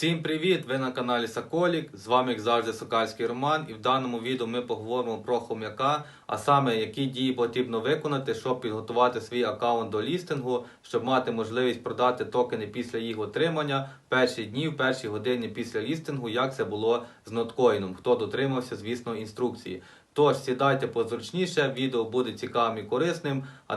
Всім привіт! Ви на каналі Соколік. З вами, як завжди, Сокальський Роман. І в даному відео ми поговоримо про хом'яка, а саме які дії потрібно виконати, щоб підготувати свій аккаунт до лістингу, щоб мати можливість продати токени після їх отримання в перші дні, в перші години після лістингу, як це було з ноткоїном. Хто дотримався, звісно, інструкції. Тож сідайте позручніше, відео буде цікавим і корисним. А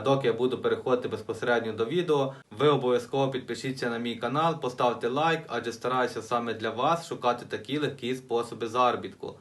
доки я буду переходити безпосередньо до відео, ви обов'язково підпишіться на мій канал, поставте лайк, адже стараюся саме для вас шукати такі легкі способи заробітку.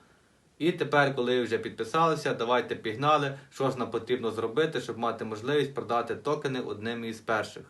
І тепер, коли ви вже підписалися, давайте пігнали, що ж нам потрібно зробити, щоб мати можливість продати токени одним із перших.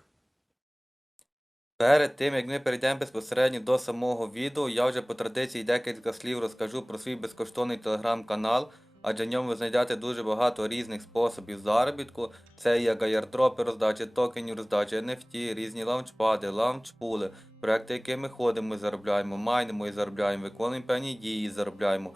Перед тим як ми перейдемо безпосередньо до самого відео, я вже по традиції декілька слів розкажу про свій безкоштовний телеграм-канал, адже в ньому ви знайдете дуже багато різних способів заробітку. Це є гайардропи, роздачі токенів, роздачі NFT, різні лаунчпади, лаунчпули, проекти, які ми ходимо і заробляємо, майнимо і заробляємо, виконуємо певні дії і заробляємо.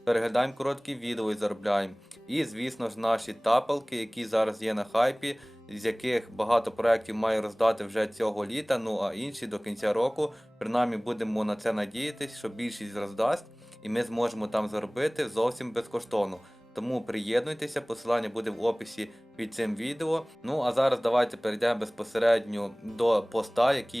Переглядаємо короткі відео і заробляємо. І, звісно ж, наші тапалки, які зараз є на хайпі, з яких багато проєктів має роздати вже цього літа, ну а інші до кінця року. Принаймні будемо на це надіятись, що більшість роздасть, і ми зможемо там заробити зовсім безкоштовно. Тому приєднуйтеся, посилання буде в описі під цим відео. Ну а зараз давайте перейдемо безпосередньо до поста, який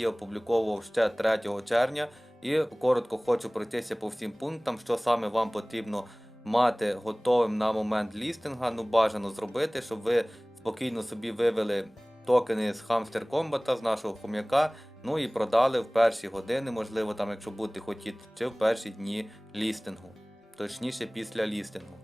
я опубліковував ще 3 червня. І коротко хочу пройтися по всім пунктам, що саме вам потрібно мати готовим на момент лістинга. Ну бажано зробити, щоб ви спокійно собі вивели токени з Hamster Combat, з нашого хом'яка. Ну і продали в перші години, можливо, там, якщо будете хотіти, чи в перші дні лістингу, точніше після лістингу.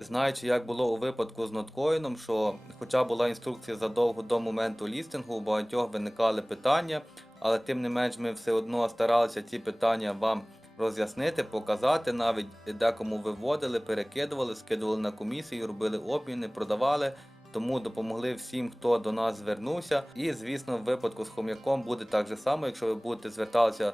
Знаючи, як було у випадку з ноткоїном, що хоча була інструкція задовго до моменту лістингу, у багатьох виникали питання, але тим не менш ми все одно старалися ці питання вам роз'яснити, показати, навіть декому виводили, перекидували, скидували на комісію, робили обміни, продавали. Тому допомогли всім, хто до нас звернувся. І, звісно, в випадку з хом'яком буде так же само, якщо ви будете звертатися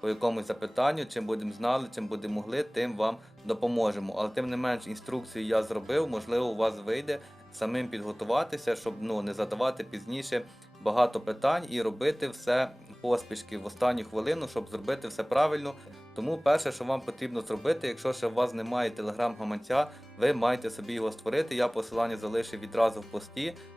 по якомусь запитанню, чим будемо знали, чим будемо могли, тим вам допоможемо. Але тим не менш, інструкцію я зробив, можливо, у вас вийде самим підготуватися, щоб ну не задавати пізніше багато питань і робити все поспішки в останню хвилину, щоб зробити все правильно. Тому перше, що вам потрібно зробити, якщо ще у вас немає телеграм-гаманця, ви маєте собі його створити. Я посилання залишив відразу в пості.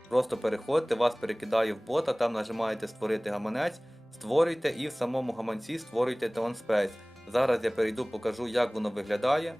Просто переходьте, вас перекидаю в бота, там нажимаєте створити гаманець, створюйте і в самому гаманці створюйте ToneSpace. Зараз я перейду, покажу, як воно виглядає.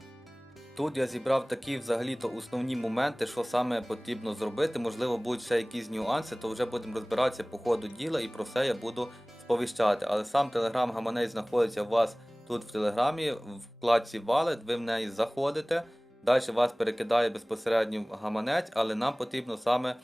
Тут я зібрав такі взагалі-то основні моменти, що саме потрібно зробити. Можливо, будуть ще якісь нюанси, то вже будемо розбиратися по ходу діла і про все я буду сповіщати. Але сам телеграм-гаманець знаходиться у вас тут в телеграмі, в вкладці Wallet, ви в неї заходите. Далі вас перекидає безпосередньо в гаманець, але нам потрібно саме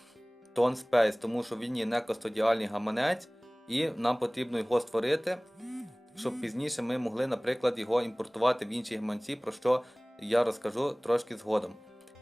ToneSpace, тому що він є не кастодіальний гаманець, і нам потрібно його створити, щоб пізніше ми могли, наприклад, його імпортувати в інші гаманці, про що я розкажу трошки згодом.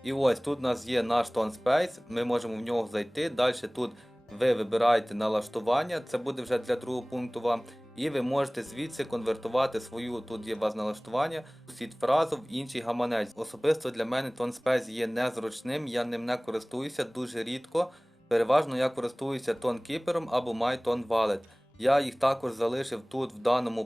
І ось тут у нас є наш ToneSpace, ми можемо в нього зайти. Далі тут ви вибираєте налаштування, це буде вже для другого пункту вам. І ви можете звідси конвертувати свою, тут є вас налаштування, сіт фразу в інший гаманець. Особисто для мене ToneSpace є незручним, я ним не користуюся дуже рідко. Переважно я користуюся ToneKeeper або MyToneWallet. Я їх також залишив тут в даному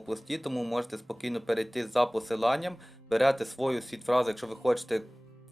пості, тому можете спокійно перейти за посиланням, берете свою сіт-фразу, якщо ви хочете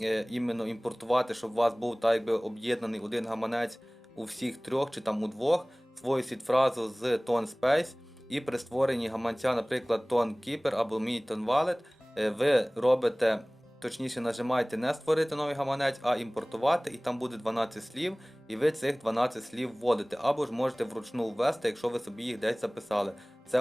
е, іменно імпортувати, щоб у вас був так якби об'єднаний один гаманець у всіх трьох чи там у двох, свою сіт-фразу з ToneSpace. І при створенні гаманця, наприклад, ToneKeeper або мій ToneWallet, е, ви робите, точніше нажимаєте не створити новий гаманець, а імпортувати, і там буде 12 слів, і ви цих 12 слів вводите. Або ж можете вручну ввести, якщо ви собі їх десь записали. Це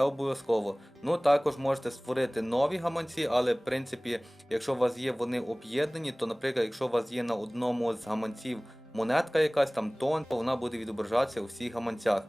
обов'язково. Ну також можете створити нові гаманці, але в принципі, якщо у вас є вони об'єднані, то, наприклад, якщо у вас є на одному з гаманців монетка якась там тон, то вона буде відображатися у всіх гаманцях.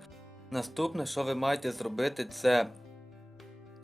Наступне, що ви маєте зробити, це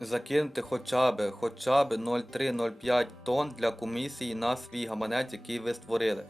закинути хоча б хоча б 0,3-0,5 тонн для комісії на свій гаманець, який ви створили.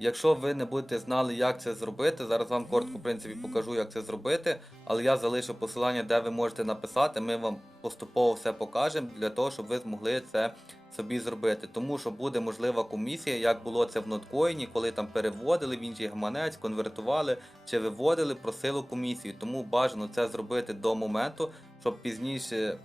Якщо ви не будете знали, як це зробити, зараз вам коротко в принципі покажу, як це зробити, але я залишу посилання, де ви можете написати, ми вам поступово все покажемо для того, щоб ви змогли це собі зробити. Тому що буде можлива комісія, як було це в ноткоїні, коли там переводили в інший гаманець, конвертували чи виводили, просило комісію. Тому бажано це зробити до моменту, щоб пізніше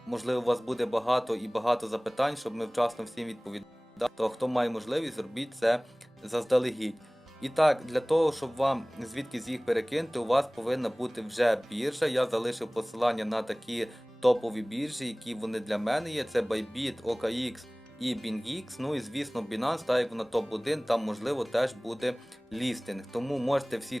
можливо, у вас буде багато і багато запитань, щоб ми вчасно всім відповідали. То хто має можливість, зробіть це заздалегідь. І так, для того, щоб вам звідки з їх перекинути, у вас повинна бути вже біржа. Я залишив посилання на такі топові біржі, які вони для мене є. Це Bybit, OKX і BingX. Ну і звісно, Binance, так як вона топ-1, там можливо теж буде лістинг. Тому можете всі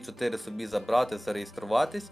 чотири собі забрати, зареєструватись.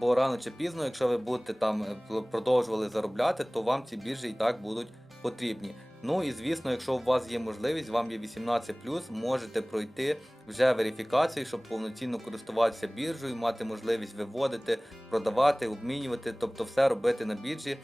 Бо рано чи пізно, якщо ви будете там е, продовжували заробляти, то вам ці біржі і так будуть потрібні. Ну і звісно, якщо у вас є можливість, вам є 18, можете пройти вже верифікацію, щоб повноцінно користуватися біржею, мати можливість виводити, продавати, обмінювати, тобто все робити на біржі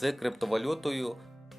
з криптовалютою.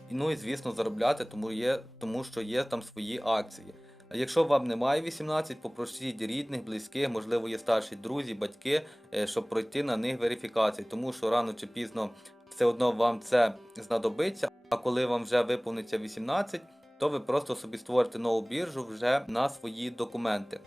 Ну і звісно заробляти, тому, є, тому що є там свої акції. Якщо вам немає 18, попросіть рідних, близьких, можливо, є старші друзі, батьки, е, щоб пройти на них верифікацію, тому що рано чи пізно все одно вам це знадобиться. А коли вам вже виповниться 18, то ви просто собі створите нову біржу вже на свої документи.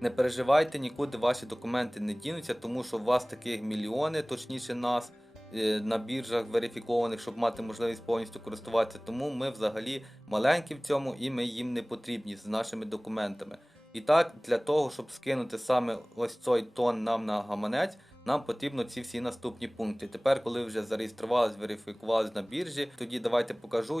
Не переживайте, нікуди ваші документи не дінуться, тому що у вас таких мільйони, точніше нас, е, на біржах верифікованих, щоб мати можливість повністю користуватися. Тому ми взагалі маленькі в цьому і ми їм не потрібні з нашими документами. І так, для того, щоб скинути саме ось цей тон нам на гаманець, нам потрібно ці всі наступні пункти. Тепер, коли вже зареєструвались, верифікувались на біржі, тоді давайте покажу,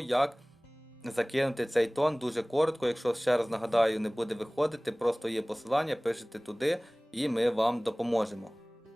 як закинути цей тон дуже коротко. Якщо ще раз нагадаю, не буде виходити, просто є посилання, пишете туди і ми вам допоможемо.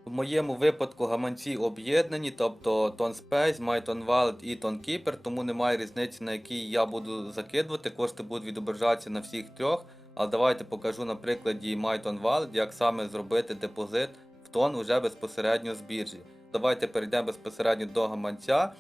В моєму випадку гаманці об'єднані, тобто TonSpace, MyTonWallet і TonKeeper, тому немає різниці, на який я буду закидувати. Кошти будуть відображатися на всіх трьох. Але давайте покажу на прикладі MyTonWallet, як саме зробити депозит тон вже безпосередньо з біржі. Давайте перейдемо безпосередньо до гаманця.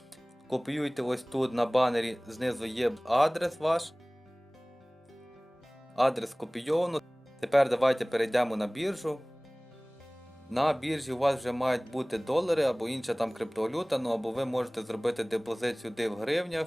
Копіюйте ось тут на банері, знизу є адрес ваш. Адрес копійовано. Тепер давайте перейдемо на біржу. На біржі у вас вже мають бути долари або інша там криптовалюта, ну або ви можете зробити депозит сюди в гривнях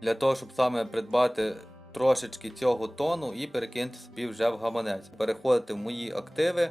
для того, щоб саме придбати трошечки цього тону і перекинути собі вже в гаманець. Переходите в мої активи.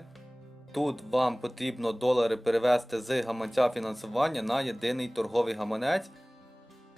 Тут вам потрібно долари перевести з гаманця фінансування на єдиний торговий гаманець,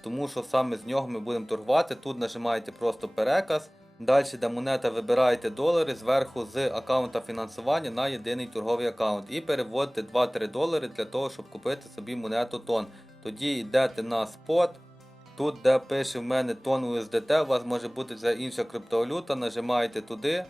тому що саме з нього ми будемо торгувати. Тут нажимаєте просто переказ. Далі, де монета, вибираєте долари зверху з аккаунта фінансування на єдиний торговий аккаунт і переводите 2-3 долари для того, щоб купити собі монету тон. Тоді йдете на спот. Тут, де пише в мене тон USDT, у вас може бути це інша криптовалюта, нажимаєте туди.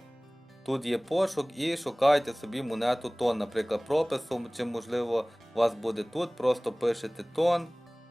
Тут є пошук і шукайте собі монету тон, наприклад, прописом, чи можливо у вас буде тут, просто пишете тон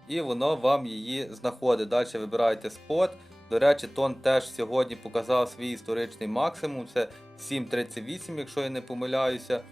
і воно вам її знаходить. Далі вибираєте спот. До речі, тон теж сьогодні показав свій історичний максимум. Це 7.38, якщо я не помиляюся.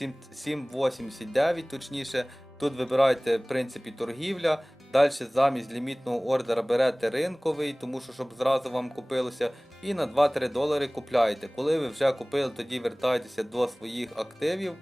7.89 точніше. Тут вибираєте в принципі торгівля. Далі замість лімітного ордера берете ринковий, тому що щоб зразу вам купилося. І на 2-3 долари купляєте. Коли ви вже купили, тоді вертаєтеся до своїх активів.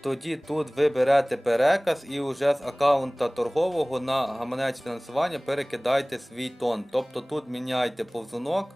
Тоді тут ви берете переказ і вже з аккаунта торгового на гаманець фінансування перекидаєте свій тон. Тобто тут міняєте повзунок.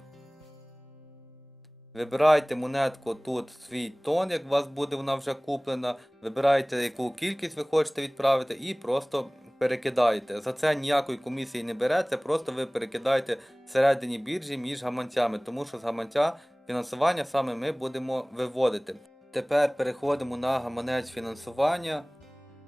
Вибираєте монетку тут свій тон, як у вас буде вона вже куплена. Вибираєте, яку кількість ви хочете відправити, і просто перекидаєте. За це ніякої комісії не береться, просто ви перекидаєте всередині біржі між гаманцями, тому що з гаманця фінансування саме ми будемо виводити. Тепер переходимо на гаманець фінансування.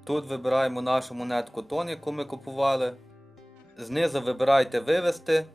Тут вибираємо нашу монетку тон, яку ми купували. Знизу вибирайте вивести.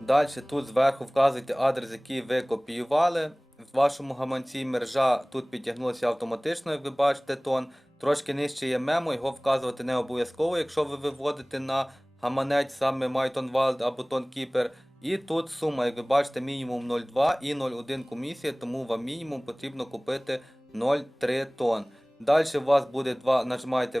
Далі тут зверху вказуйте адрес, який ви копіювали. В вашому гаманці мержа тут підтягнулося автоматично, як ви бачите, тон. Трошки нижче є мемо, його вказувати не обов'язково, якщо ви виводите на гаманець саме MyTonWallet або TonKeeper. І тут сума, як ви бачите, мінімум 0,2 і 0,1 комісія, тому вам мінімум потрібно купити 0,3 тонн. Далі у вас буде два, нажимаєте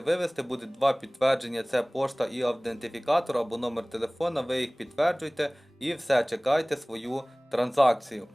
вивести, буде два підтвердження, це пошта і ідентифікатор або номер телефона, ви їх підтверджуєте і все, чекайте свою транзакцію.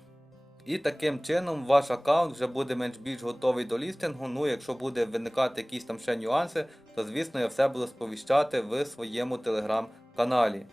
І таким чином ваш аккаунт вже буде менш більш готовий до лістингу. Ну, якщо буде виникати якісь там ще нюанси, то звісно я все буду сповіщати в своєму телеграм-каналі.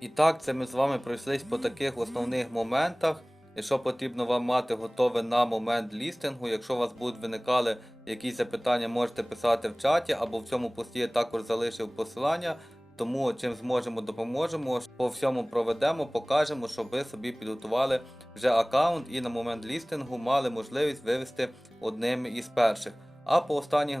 І так, це ми з вами пройшлись по таких основних моментах. І що потрібно вам мати готове на момент лістингу. Якщо у вас будуть виникали якісь запитання можете писати в чаті, або в цьому пості я також залишив посилання. Тому чим зможемо, допоможемо. По всьому проведемо, покажемо, щоб ви собі підготували вже аккаунт і на момент лістингу мали можливість вивести одним із перших. А по останніх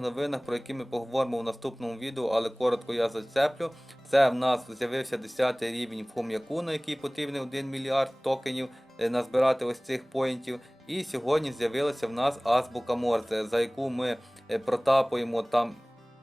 новинах, про які ми поговоримо в наступному відео, але коротко я зацеплю. Це в нас з'явився 10 рівень в хом'яку, на який потрібно 1 мільярд токенів е, назбирати ось цих поінтів. І сьогодні з'явилася в нас азбука Морзе, за яку ми е, протапуємо там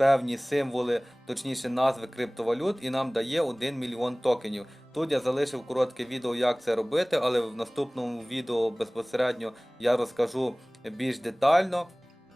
певні символи, точніше назви криптовалют, і нам дає 1 мільйон токенів. Тут я залишив коротке відео, як це робити, але в наступному відео безпосередньо я розкажу більш детально.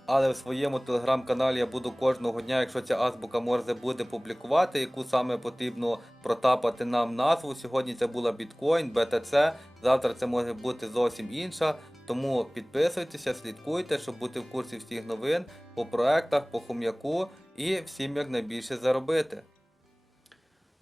Але в своєму телеграм-каналі я буду кожного дня, якщо ця азбука Морзе буде публікувати, яку саме потрібно протапати нам назву. Сьогодні це була біткоін, BTC, завтра це може бути зовсім інша. Тому підписуйтеся, слідкуйте, щоб бути в курсі всіх новин по проектах, по хом'яку і всім якнайбільше заробити.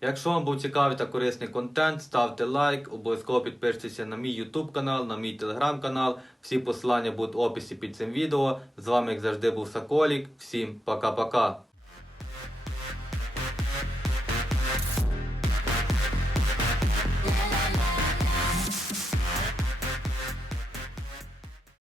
Якщо вам був цікавий та корисний контент, ставте лайк, обов'язково підпишіться на мій YouTube канал, на мій Telegram канал. Всі посилання будуть в описі під цим відео. З вами, як завжди, був Саколік. Всім пока-пока.